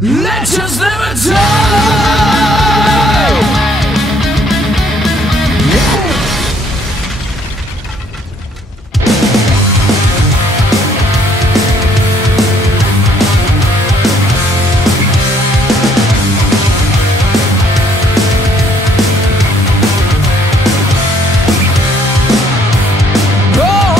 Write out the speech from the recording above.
Legends never die.